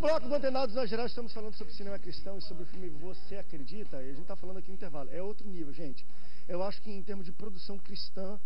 bloco do Antenados na Geral estamos falando sobre cinema cristão e sobre o filme Você Acredita? E a gente está falando aqui no intervalo. É outro nível, gente. Eu acho que em termos de produção cristã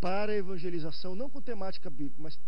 para a evangelização, não com temática bíblica, mas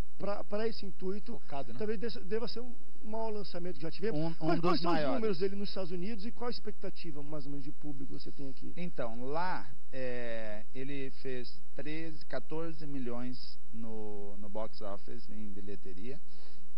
para esse intuito, Focado, né? talvez deva ser um maior lançamento que já tivemos. Um- um dos quais são maiores. os números dele nos Estados Unidos e qual a expectativa, mais ou menos, de público você tem aqui? Então, lá é, ele fez 13, 14 milhões no, no box office, em bilheteria.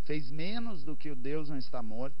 Fez menos do que o Deus Não Está Morto.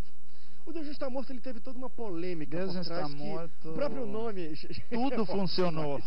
O Deus está morto, ele teve toda uma polêmica Deus Não Está Morto. o próprio nome Tudo funcionou.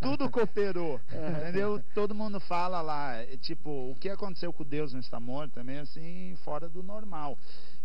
Tudo cooperou. Entendeu? Todo mundo fala lá, é, tipo, o que aconteceu com o Deus Não Está Morto também, assim, fora do normal.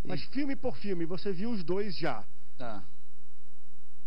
E- Mas filme por filme, você viu os dois já. tá.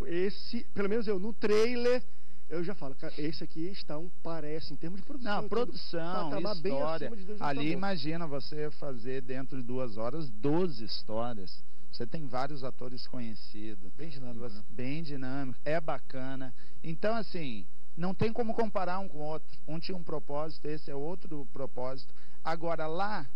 Esse, pelo menos eu, no trailer, eu já falo, cara, esse aqui está um parece, em termos de produção. Não, tudo, produção, patamar bem história. Ali imagina você fazer dentro de duas horas 12 histórias. Você tem vários atores conhecidos. Bem dinâmico, Você- né? Bem dinâmico, é bacana. Então, assim, não tem como comparar um com o outro. Um tinha um propósito, esse é outro propósito. Agora, lá,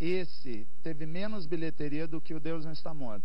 esse teve menos bilheteria do que o Deus Não Está Morto.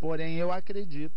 Porém, eu acredito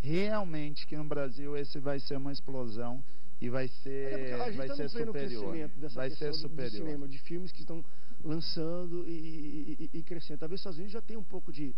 realmente que no Brasil esse vai ser uma explosão e vai É, ser, a gente vai tá ser superior. crescimento dessa Vai ser do- do superior. cinema, de filmes que estão lançando e, e- e- crescendo. Talvez os Estados Unidos já tenha um pouco de,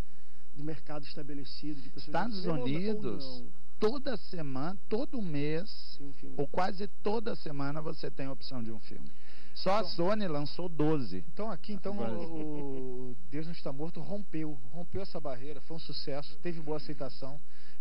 de mercado estabelecido, de pessoas Estados Unidos, toda semana, todo mês, um filme. ou quase toda semana você tem a opção de um filme. Só a Então- Sony lançou 12. Então aqui, então o, o Deus não está morto rompeu, rompeu essa barreira, foi um sucesso, teve boa aceitação.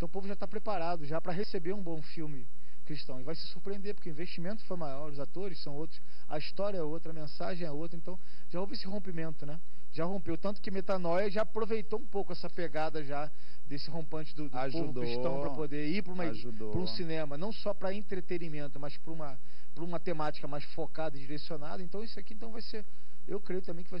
Então o povo já está preparado já para receber um bom filme cristão e vai se surpreender porque o investimento foi maior, os atores são outros, a história é outra, a mensagem é outra, então já houve esse rompimento, né? Já rompeu tanto que Metanoia já aproveitou um pouco essa pegada já desse rompante do, do povo Ajudou. cristão para poder ir para um cinema, não só para entretenimento, mas para uma uma temática mais focada e direcionada. Então isso aqui então vai ser, eu creio também que vai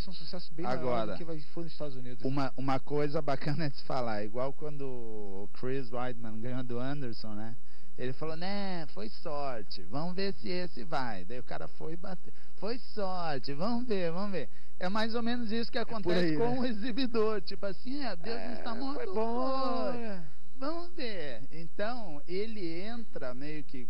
ser um sucesso bem maior Agora, do que vai, foi nos Estados Unidos. Uma, uma coisa bacana de se falar, igual quando o Chris Weidman ganhou do Anderson, né? Ele falou, né, foi sorte, vamos ver se esse vai. Daí o cara foi bater, foi sorte, vamos ver, vamos ver. É mais ou menos isso que acontece aí, com né? o exibidor, tipo assim, é, Deus não está morto, foi bom. foi. Vamos ver. Então, ele entra meio que,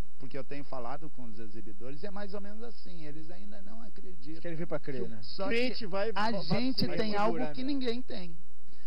porque eu tenho falado com os exibidores, e é mais ou menos assim, eles ainda não acreditam. Querem ver para crer, né? Só Crente que vai- a vai- gente vai tem algo que né? ninguém tem.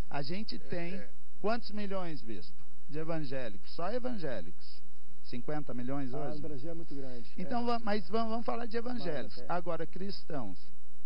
A gente tem é. quantos milhões, bispo, de evangélicos? Só evangélicos. 50 milhões Ah, hoje? no Brasil é muito grande. Então, é. mas vamos, vamos falar de evangélicos. Agora, cristãos,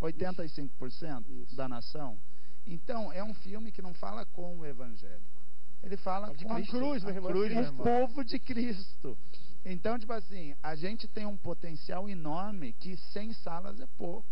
85% Isso. da nação. Então, é um filme que não fala com o evangélico. Ele fala De com Cristo. cruz, meu A irmão, cruz, de meu o povo de Cristo. Então, tipo assim, a gente tem um potencial enorme que 100 salas é pouco.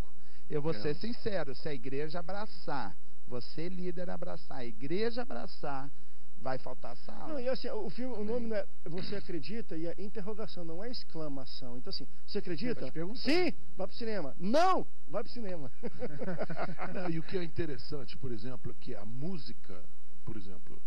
Eu vou É. ser sincero, se a igreja abraçar, você líder abraçar, a igreja abraçar, vai faltar sala. Não, e assim, o filme, o nome não é Você Acredita e é interrogação, não é exclamação. Então assim, você acredita? Sim, vai pro cinema. Não, vai pro cinema. Não, e o que é interessante, por exemplo, é que a música, por exemplo,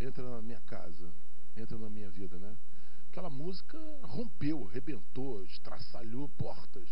entra na minha casa, entra na minha vida, né? Aquela música rompeu, rebentou, estraçalhou portas,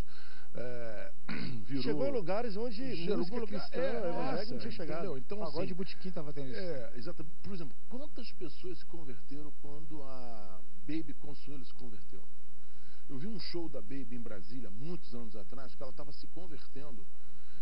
é, virou... Chegou em lugares onde Chegou música lugar- cristã, é, evangélica não tinha chegado. entendeu? Então, Pagode assim, de Botequim tava tendo isso. É, exatamente. Por exemplo, quantas pessoas se converteram quando a Baby Consuelo se converteu? Eu vi um show da Baby em Brasília, muitos anos atrás, que ela estava se convertendo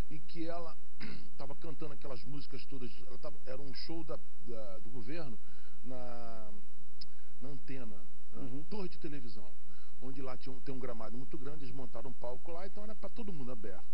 e que ela estava cantando aquelas músicas todas. Ela tava, era um show da, da- do governo na, na antena, na Uhum. torre de televisão, onde lá tinha um, tem um gramado muito grande, eles montaram um palco lá, então era para todo mundo aberto.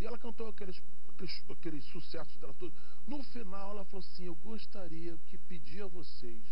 E ela cantou aqueles, aqueles, aqueles sucessos dela todos. No final ela falou assim, eu gostaria que pedir a vocês,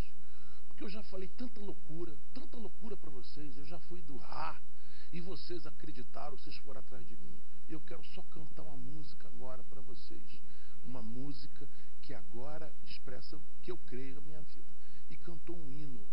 porque eu já falei tanta loucura, tanta loucura para vocês, eu já fui do Rá, e vocês acreditaram, vocês foram atrás de mim. E eu quero só cantar uma música agora para vocês. Uma música que agora expressa o que eu creio na minha vida. E cantou um hino.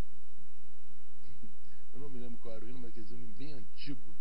Eu não me lembro qual era o hino, mas aquele hino bem antigo.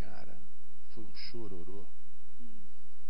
Cara, foi um chororô.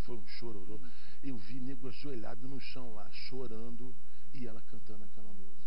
Foi um chororô. Eu vi nego ajoelhado no chão lá, chorando, e ela cantando aquela música.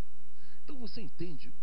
Então você entende o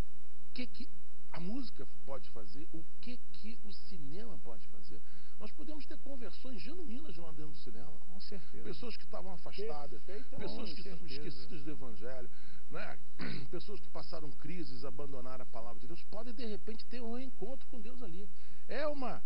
que, que a música pode fazer, o que, que o cinema pode fazer. Nós podemos ter conversões genuínas lá dentro do cinema. Com certeza. pessoas que estavam afastadas, pessoas que estavam esquecidas do Evangelho, né? pessoas que passaram crises, abandonaram a palavra de Deus, podem de repente ter um reencontro com Deus ali. É uma.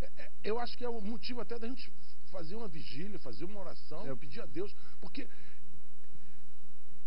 é- é- eu acho que é o motivo até da gente fazer uma vigília, fazer uma oração, Eu- pedir a Deus, porque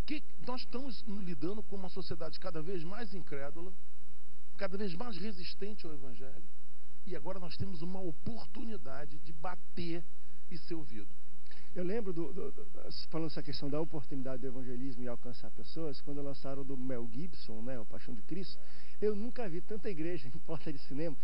que nós estamos lidando com uma sociedade cada vez mais incrédula, cada vez mais resistente ao Evangelho, e agora nós temos uma oportunidade de bater e ser ouvido. Eu lembro, do, do- do- falando essa questão da oportunidade do evangelismo e alcançar pessoas, quando lançaram do Mel Gibson, né, o Paixão de Cristo, eu nunca vi tanta igreja em porta de cinema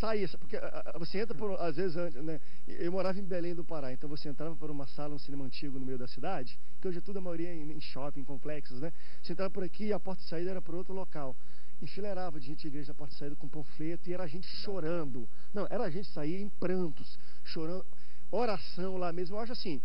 sair, porque você entra por, às vezes, né, eu morava em Belém do Pará, então você entrava por uma sala, um cinema antigo no meio da cidade, que hoje é tudo a maioria em, em shopping, complexos, né, você entrava por aqui e a porta de saída era por outro local, enfileirava de gente de igreja de saída com panfleto e era gente chorando, não, era a gente sair em prantos, chorando, oração lá mesmo. Eu acho assim,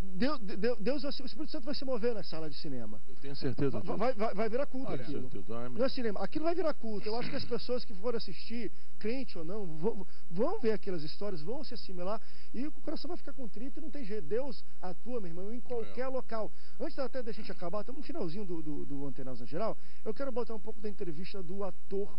Deus, Deus, o Espírito Santo vai se mover na sala de cinema. Eu tenho certeza Vai, disso. vai, vai- vai virar culto Tenho aquilo. Não é cinema, aquilo vai virar culto. Eu acho que as pessoas que forem assistir, crente ou não, vão, vão ver aquelas histórias, vão se assimilar e o coração vai ficar contrito e não tem jeito. Deus atua, meu irmão, em qualquer É. local. Antes até da gente acabar, estamos no finalzinho do, do, do Antenados na Geral, eu quero botar um pouco da entrevista do ator.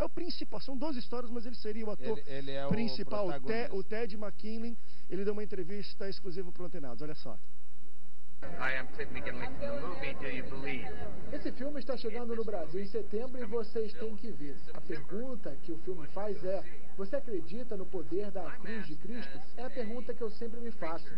É o principal, são 12 histórias, mas ele seria o ator Ele, ele é principal, o o, Te- protagonista. o Ted McKinley, ele deu uma entrevista exclusiva para o Antenados, olha só. I am Ted from the movie Do You Believe? Esse filme está chegando no Brasil em setembro e vocês têm que ver. A pergunta que o filme faz é: você acredita no poder da cruz de Cristo? É a pergunta que eu sempre me faço.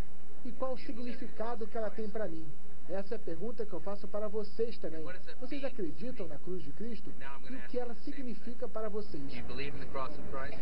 E qual o significado que ela tem para mim? Essa é a pergunta que eu faço para vocês também. Vocês acreditam na cruz de Cristo? E o que ela significa para vocês? Do you believe in the cross of Christ?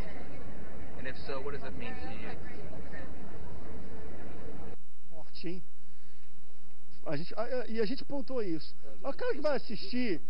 And if so, what does it mean to you? Forte, hein? A gente, a- a- e a gente pontuou isso. O cara que vai assistir.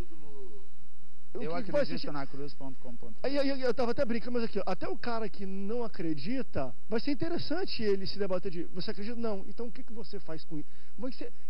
O Eu acredito na cruz.com.br. Eu tava até brincando, mas aqui, ó, até o cara que não acredita, vai ser interessante ele se debater de, você acredita? Não. Então o que, que você faz com isso?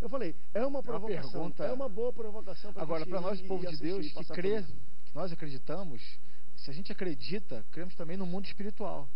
Eu falei, é uma provocação, pergunta. é uma boa provocação pra Agora, para nós, o povo de Deus, que crê, que nós acreditamos, se a gente acredita, cremos também no mundo espiritual.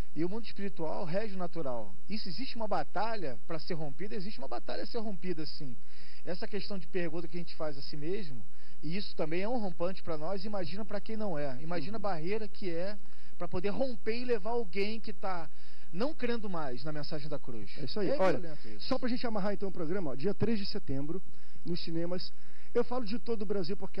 E o mundo espiritual rege o natural. Isso existe uma batalha para ser rompida, existe uma batalha a ser rompida, sim. Essa questão de pergunta que a gente faz a si mesmo, e isso também é um rompante para nós, imagina para quem não é. Imagina a barreira que é para poder romper e levar alguém que está não crendo mais na mensagem da cruz. É isso aí. É Olha, isso. só pra gente amarrar então o programa, ó, dia 3 de setembro, nos cinemas. Eu falo de todo o Brasil porque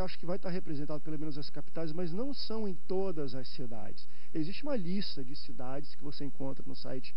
acho que vai estar representado pelo menos as capitais, mas não são em todas as cidades. Existe uma lista de cidades que você encontra no site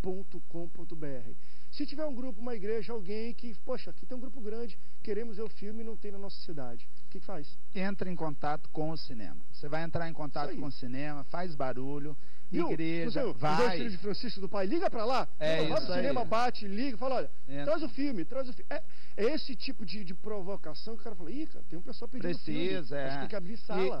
www.euacreditonacruz.com.br. Se tiver um grupo, uma igreja, alguém que, poxa, aqui tem um grupo grande, queremos ver o filme e não tem na nossa cidade. O que, que faz? Entra em contato com o cinema. Você vai entrar em contato com o cinema, faz barulho, Viu? igreja, Não sei, Os dois vai. filhos de Francisco do Pai, liga pra lá. É vai pro aí. cinema, bate, liga, fala, olha, Entra. traz o filme, traz o filme. É, é esse tipo de, de provocação que o cara fala, ih, cara, tem um pessoal pedindo filme. Precisa, gente é. tem que abrir sala.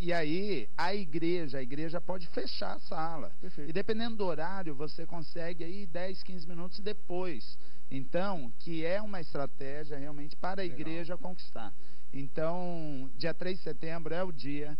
E, e aí, a igreja, a igreja pode fechar a sala. Perfeito. E dependendo do horário, você consegue aí 10, 15 minutos depois. Então, que é uma estratégia realmente para a Legal. igreja conquistar. Então, dia 3 de setembro é o dia.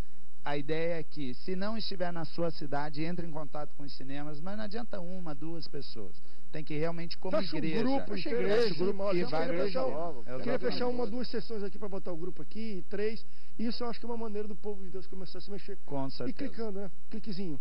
A ideia é que, se não estiver na sua cidade, entre em contato com os cinemas, mas não adianta uma, duas pessoas. Tem que realmente, como Fecha um igreja. grupo, Fecha igreja, grupo, e olha, vai queria fechar, um- logo. É, queria fechar uma, duas sessões aqui para botar o grupo aqui, três. Isso eu acho que é uma maneira do povo de Deus começar a se mexer. Com E certeza. clicando, né? Cliquezinho.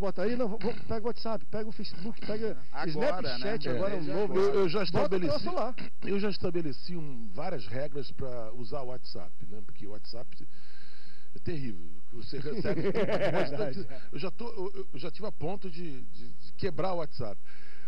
Boto aí, não, vou- pega o WhatsApp, pega o Facebook, pega Agora, Snapchat, né? agora é um É, novo. Eu, eu já Bota estabeleci, eu já estabeleci um- várias regras para usar o WhatsApp, né? Porque o WhatsApp é terrível. Você recebe eu já tô, eu, eu já tive a ponto de, de- de quebrar o WhatsApp.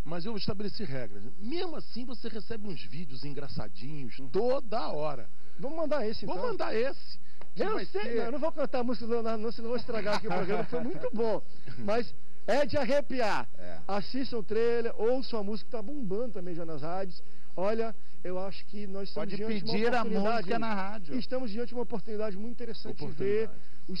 Mas eu estabeleci regras. Mesmo assim, você recebe uns vídeos engraçadinhos toda hora. Vamos mandar esse então. Vou mandar esse. que Eu sei, ser- não, eu não vou cantar a música do Leonardo, não, senão vou estragar aqui o programa, foi muito bom. Mas é de arrepiar. É. Assistam o trailer, ouçam a música, tá bombando também já nas rádios. Olha, eu acho que nós estamos Pode diante de uma oportunidade. música na rádio. Estamos diante de uma oportunidade muito interessante de ver os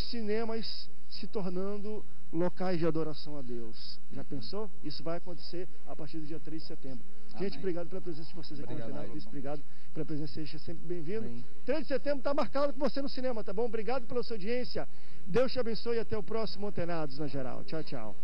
cinemas se tornando locais de adoração a Deus. Já pensou? Isso vai acontecer a partir do dia 3 de setembro. Gente, Amém. obrigado pela presença de vocês aqui Obrigado, no irmão. Obrigado pela presença, seja sempre bem-vindo. Amém. 3 de setembro está marcado com você no cinema, tá bom? Obrigado pela sua audiência. Deus te abençoe e até o próximo Antenados na geral. Tchau, tchau.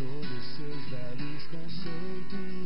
todos seus velhos conceitos.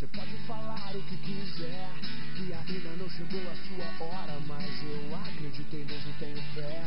Você pode falar o que quiser, que ainda não chegou a sua hora, mas eu acreditei mesmo, tenho fé.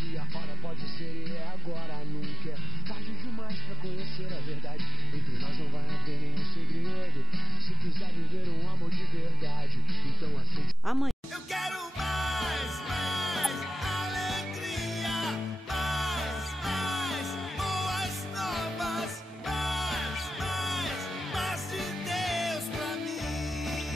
Que a hora pode ser e é agora, nunca é tarde demais pra conhecer a verdade. Entre nós não vai haver nenhum segredo. Se quiser viver um amor de verdade, então aceite. Amanhã